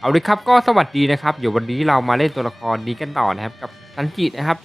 เอาเลยครับก็สวัสดีนะครับเดี๋ยววันนี้เรามาเล่นตัวละครนี้กันต่อนะครับ กับสันจินะครับ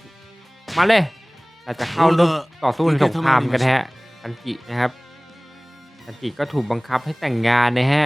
มาเลยเราจะเข้าร่วมต่อสู้ในสงครามกันฮะสันจินะครับสันจิก็ถูกบังคับให้แต่งงานนะฮะ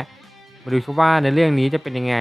มาดูซิว่าในเรื่องนี้จะเป็นยังไง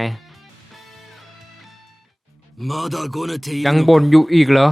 ยังบ่นอยู่อีกเหรอ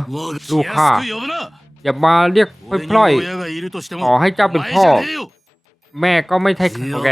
ลูกข้าอย่ามาเรียกพล่อยขอให้เจ้าเป็นพ่อ แม่ก็ไม่ใช่ขอแก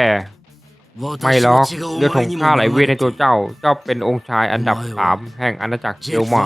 ไม่หรอกเลือดของข้าไหลเวียนในตัวเจ้า เจ้าเป็นองค์ชายอันดับสามแห่งอาณาจักรเดลมา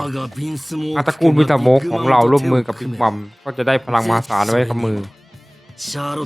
อาตรกูลวิตาโมกของเราร่วมมือกับพิกมัมก็จะได้พลังมหาสาลไว้กับมือ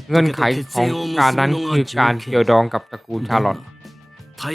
เงื่อนไขของการนั้นคือการเกี่ยวดองกับตระกูลชาลอต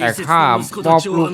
แต่ข้ามอบลูก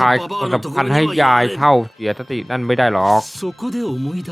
ชายคนสำคัญให้ยายเท่าเสียสตินั่นไม่ได้หรอก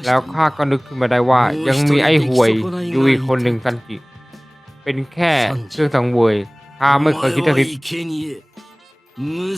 แล้วข้าก็นึกขึ้นมาได้ว่า ยังมีไอ้ห่วยอยู่อีกคนหนึ่งกันจิเป็นแค่เครื่องสังเวย ข้าไม่เคยคิดทิ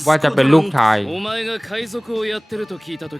ว่าจะเป็นลูกชาย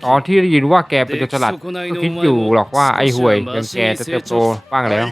ตอนที่ได้ยินว่าแกเป็นโจรสลัดก็คิดอยู่หรอกว่าไอ้ห่วยยังแกจะเติบโตบ้างแล้ว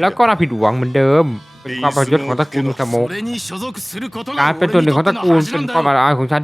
แล้วก็น่าผิดหวังเหมือนเดิม เป็นความประยศของตระกูลสมกการเป็นตัวหนึ่งของตระกูลเป็นความอะไรของฉัน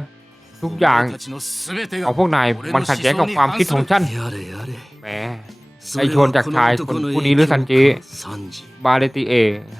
ทุกอย่างของพวกนายมันขัดแย้งกับความคิดของฉันแหม ไอ้ชนจากชายคนผู้นี้หรือซันจิบาเลติเอ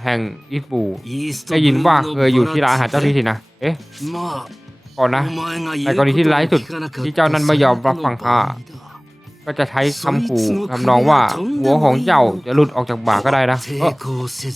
แห่งอิสบูได้ยินว่าเคยอยู่ที่ร้านอาหารเจ้าที่สินะ เอ๊ะまあก่อนนะแต่กรณีที่ร้ายสุดที่ที่เจ้าเจ้านั้นั้นนไม่ไม่ยยออมมรัรับบฟัฟังงข้าข้าก็จะใช้คำขู่ทำนองว่า หัวของเจ้าจะหลุดออกจากบ่าก็ได้นะเอ้อ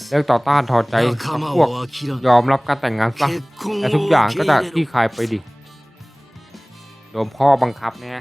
เลิกต่อต้านถอดใจกับพวกยอมรับการแต่งงานซะแต่ทุกอย่างก็จะคลี่คลายไปดิโดนพ่อบังคับแน่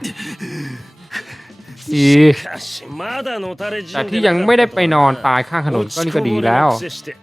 ดีแต่ที่ยังไม่ได้ไปนอนตายข้างถนนก็นี่ก็ดีแล้ว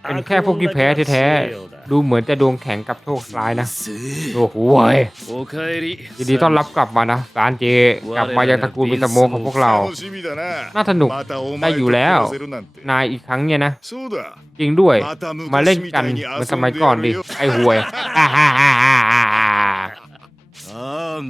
เป็นแค่พวกที่แพ้แท้ๆ ดูเหมือนจะดวงแข็งกับโชคร้ายนะ โอ้โหยินดีต้อนรับกลับมานะซานเจ กลับมายังตระกูลมิตโมของพวกเรา น่าสนุก ได้อยู่แล้ว นายอีกครั้งเนี่ยนะ จริงด้วย มาเล่นกันเหมือนสมัยก่อนดิ ไอ้หวยอ่าฮ่าฮ่า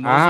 อ่า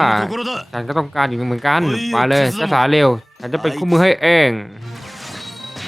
ฉันก็ต้องการอยู่เหมือนกันมาเลยกระสาเร็วฉันจะเป็นคู่มือให้เอง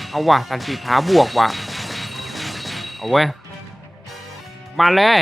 เอาว่ะสันสีท้าบวกว่ะเอาเว้ยมาเลย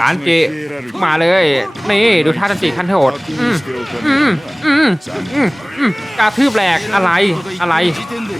สานจีมาเลย นี่ดูท่าทันจีขั้นโหดกาทืบแหลกอะไรอะไร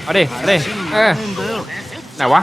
เอาเด้เอาเด้เออไหนวะ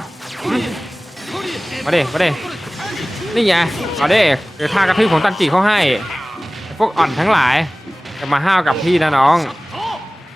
มาเด้มาเด้นี่ไงเอาเด้เดี๋ยวท่ากระทืบของตันจีเขาให้ พวกอ่อนทั้งหลาย จะมาห้าวกับพี่นะน้อง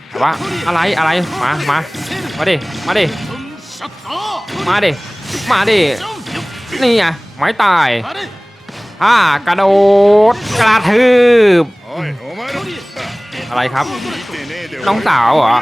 แต่ว่าอะไรอะไรมามามาดิมาดิมาดิมาดินี่ไงไม้ตายฮ่ากระโดดกระทืบอะไรครับ น้องสาวเหรอ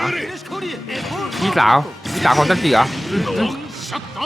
พี่สาวพี่สาวคนงจันจีเหร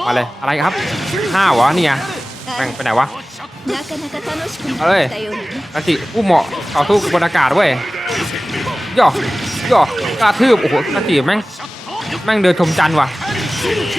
อะไรอะไรครับห้าวเหรอนี่ไงแม่งไปไหนวะ なかなか楽しくなเอ้ย ってきたようね จันจิผู้เหมาะต่อสู้กับบนอากาศเว้ยย่อย่อกระทืบ โอ้โหจันจิแม่ง แม่งเดินชมจันทร์ว่ะ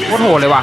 โคตรโหดเลยว่ะ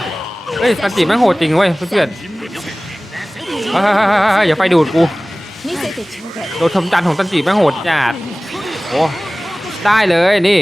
เฮ้ยจันจิแม่งโหดจริงเว้ยเพื่อนๆเฮ้ยเฮ้ยเฮ้ยเฮ้ยอย่าไฟดูดกู 見せてちょうだい โดนชมจันทร์ของจันจิแม่งโหดจัดโอ้ได้เลยนี่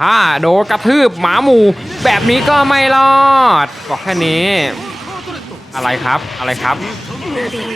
ถ้าโดนกระทืบหมาหมู แบบนี้ก็ไม่รอด บอกแค่นี้ อะไรครับอะไรครับ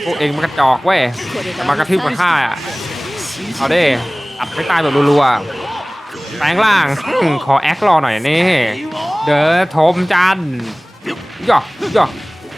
พวกเองมันกระจอกเว้ยมากระทืบกับข้าอะเอาเด้อัดไม่ตายแบบรัวๆแปลงร่างขอแอครอหน่อยนี่เดอทมจันย่อย่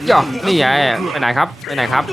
อย่อนี่ไงไปไหนครับไปไหนครับ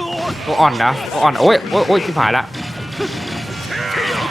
ตัวอ่อนนะตัวอ่อนโอ้ยโอ้ยโอ้ยชิบหายละ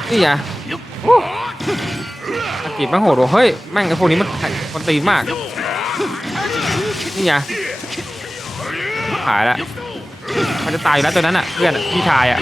นี่ไงอากิบแม่งโหดว่ะเฮ้ยแม่งไอ้พวกนี้มันคนตีนมากนี่ไงายแล้วมันจะตายอยู่แล้วตัวนั้นอะเพื่อนพี่ชายอะ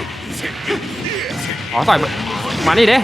อ๋อต่อยมานี่เด้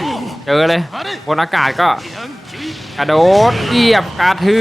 เจอเลยบนอากาศก็กระโดดเกียบกระทื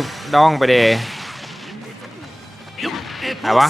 บดองไปเดไหนวะ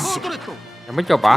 ยังไม่จบปะ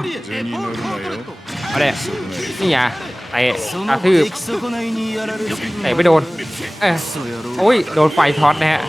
อะไรนี่อะเตะกระทืบเตะไปโดนเโอ้ยโดนไฟช็อตนะฮะ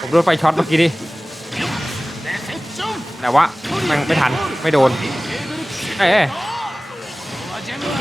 ผมโดนไฟช็อตเมื่อกี้ดิ แต่ว่ามันไม่ทันไม่โดน เอ้ยเอ้ย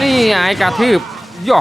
นี่ไงกระทืบย่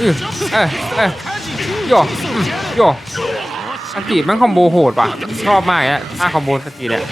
อื้อเอ้ยเอ้ยย่อย่อสกีแม่งคอมโบโหดว่ะชอบมากอะถ้าคอมโบสกีเนี่ย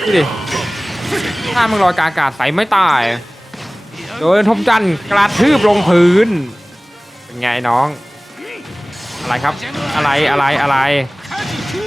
ดูดิถ้ามึงลอยกาอากาศใส่ไม่ตาย โดยทมจันต์กระทืบลงพื้น เป็นไงน้อง อะไรครับ อะไรอะไรอะไร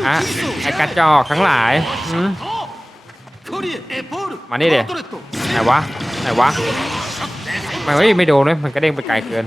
อะไอกระจอกทั้งหลายมมานี่เดี๋ยวไหนวะไหนวะมันฮ้ยไม่โดนเลยมันกระเด้งไปไกลเกิน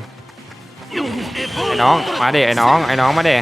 ไอ้น้องมาเดี๋ยไอ้น้องไอ้น้องมาเดี๋ย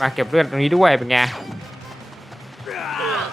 มาเก็บเลือดตรงนี้ด้วยเป็นไง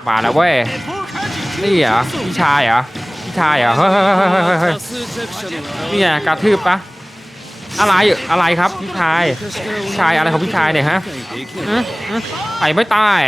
มาแล้วเว้ยนี่เหรอพี่ชายเหรอพี่ชายเหรอเฮ้ยเฮ้ยเฮ้ยเฮ้ยเฮ้ยนี่ไงการทืบปะ อะไรอะไรครับพี่ชายชายอะไรของพี่ชายเนี่ยฮะไต่ไม่ตาย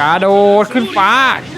กระโดดขึ้นฟ้า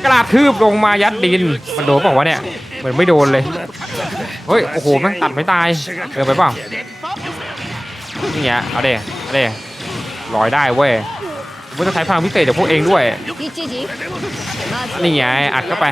กระทืบลงมายัดดิน มันโดนเปล่าวะเนี่ยเหมือนไม่โดนเลยเฮ้ยโอ้โหม่งตัดไม่ตายเกินไปเปล่านี่ฮะเอาเดะเอาเดะลอยได้เว้ยผมจะใช้พลังพิเศษจากพวกเองด้วยนี่ไงอัดเข้าไป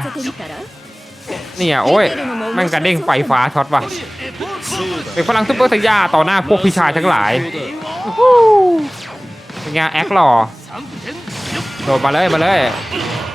เนี่ยโอ้ยแม่งกระเด้งไฟฟ้าช็อตว่ะเป็นพลังซุปเปอร์สย่าต่อหน้าพวกพี่ชายทั้งหลายเป็นไงแอคหล่อโดดมาเลยมาเลย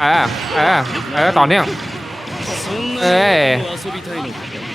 เออเออเออต่อเนี่อเอ้ย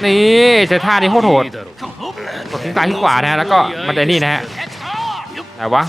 นี่จะท่านี้โคตรโหดกดทิ้งตายที่ขวานะแล้วก็มาแต่นี่นะฮะไหนวะ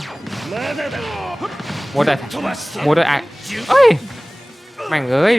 โมเดลโมเดลไอเอ้ย ม่งเอ้ย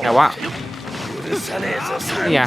ไหนวะนี่ไง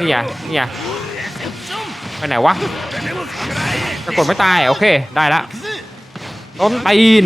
นี่ไงนี่ไงไปไหนวะจะกดไม่ตายโอเคได้ละต้นตีน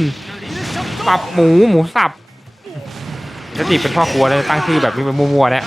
ปรับหมูหมูสับจะติเป็นพ่อครัวเลยตั้งชื่อแบบนี้เป็นมัวๆเนี่ย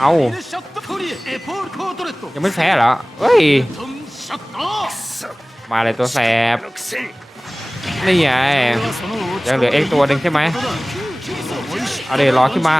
เอายังไม่แพ้เหรอเฮ้ยมาเลยตัวแสบนี่ไงยังเหลือเอ็กตัวหนึ่งใช่ไหม เอาเดี๋ยวรอขึ้นมา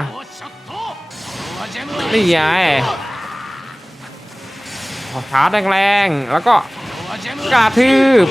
นี่ไงชาร์แรงๆแล้วก็กระทืบ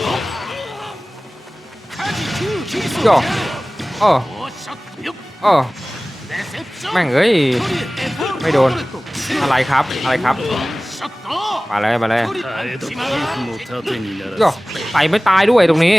โยโอ้โอ้แม่งเอ้ยไม่โดนอะไรครับอะไรครับมาเลยมาเลยก็ไปไม่ตายด้วยตรงนี้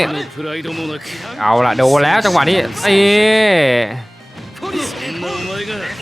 เอาละโดนแล้วจังหวะนี้เอ้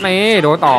นี่โดนต่อ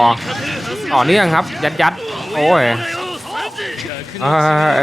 ต่อเนื่องครับ ยัดยัดโอ้ยเอ้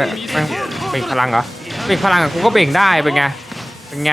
ยแม่งเบ่งพลังเหรอเบ่งพลังอะกูก็เบ่งได้เป็นไงเป็นไง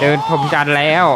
เดินชมจันทร์แล้ว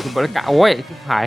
คือบริการโอ้ยหาย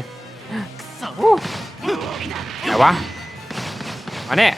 อ้ไหนวะมาเนี่ย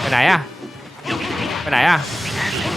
ไปไหนอะไปไหนอะ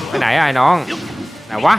ไปไหนอะไอ้น้องไหนวะ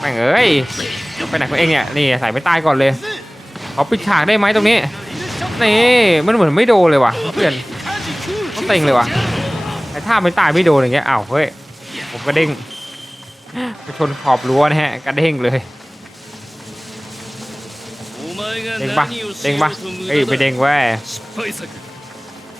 แม่งเอ้ย ไปไหนของเองเนี่ยนี่ใส่ไม่ตายก่อนเลยเขาปิดฉากได้ไหมตรงนี้นี่มันเหมือนไม่โดนเลยว่ะเพื่อนต้องเต็งเลยว่ะไอ้ท่าไม่ตายไม่โดนอย่างเงี้ยอ้าวเฮ้ยผมกระเด้งไปชนขอบรั้วนะฮะกระเด้งเลยเด้งปะเด้งปะเอ้ยไปเด้งแว่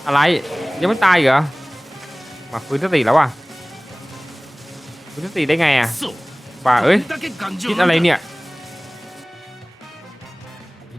อะไรยังไม่ตายเหรอมาฟื้นสติแล้วว่ะฟื้นสติได้ไงอะป่าเอ้ยคิดอะไรเนี่ย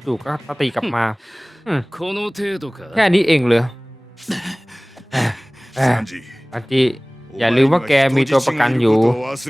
จู่ก็สติกลับมาแค่นี้เองเลยอันจิอย่าลืมว่าแกมีตัวประกันอยู่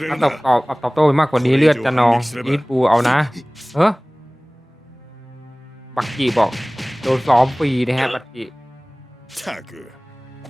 ถ้าตอบตอบตอบโต้มากกว่านี้เลือดจะนองนี่ปูเอานะเฮ้อบักกี้บอกโดนซ้อมฟรีนะฮะบักกี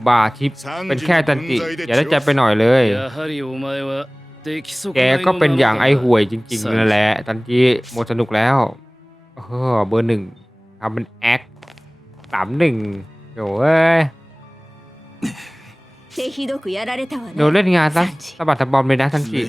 บาทิปเป็นแค่ตันจิอย่าได้ใจไปหน่อยเลยแกก็เป็นอย่างไอห่วยจริงๆนั่นแหละตันจิหมดสนุกแล้ว โอ้เบอร์หนึ่งทำเป็นแอคสามหนึ่งโอ้ยโดนเล่นงานซะสะบัดสะบอมเลยนะทันที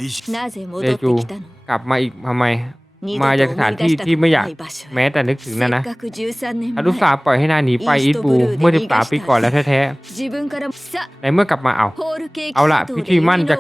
เดจูกลับมาอีกทำไม มาจากสถานที่ที่ไม่อยากแม้แต่นึกถึงนั่นนะอนุสาปล่อยให้นาหนีไปอีทบูเมื่อ13ปีก่อนแล้วแท้ๆในเมื่อกลับมาเอา เอาละพิธีมั่นจะ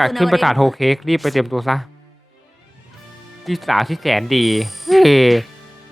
จัดขึ้นประสาทโฮเคกรีบไปเตรียมตัวซะที่สาวที่แสนดีเฮ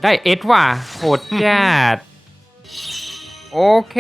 ได้เอสว่ะโหดจัดโอเค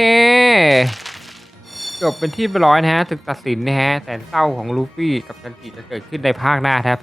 จบเป็นที่เรียบร้อยนะฮะศึกตัดสินนะฮะแสนเศร้าของลูฟี่กับจันจิจะเกิดขึ้นในภาคหน้าครับ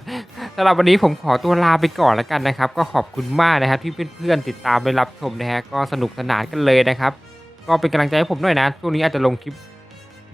สำหรับวันนี้ผมขอตัวลาไปก่อนแล้วกันนะครับ ก็ขอบคุณมากนะครับที่เพื่อนๆติดตามไปรับชมนะฮะก็สนุกสนานกันเลยนะครับ ก็เป็นกำลังใจให้ผมหน่อยนะช่วงนี้อาจจะลงคลิป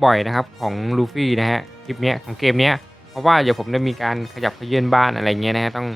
บ่อยนะครับของลูฟี่นะฮะคลิปเนี้ยของเกมเนี้ยเพราะว่าเดี๋ยวผมจะมีการขยับขยื่นบ้านอะไรเงี้ยนะฮะต้อง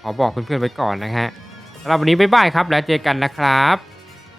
ขอบอกเพื่อนๆไว้ก่อนนะฮะ สำหรับวันนี้บ๊ายบายครับ แล้วเจอกันนะครับ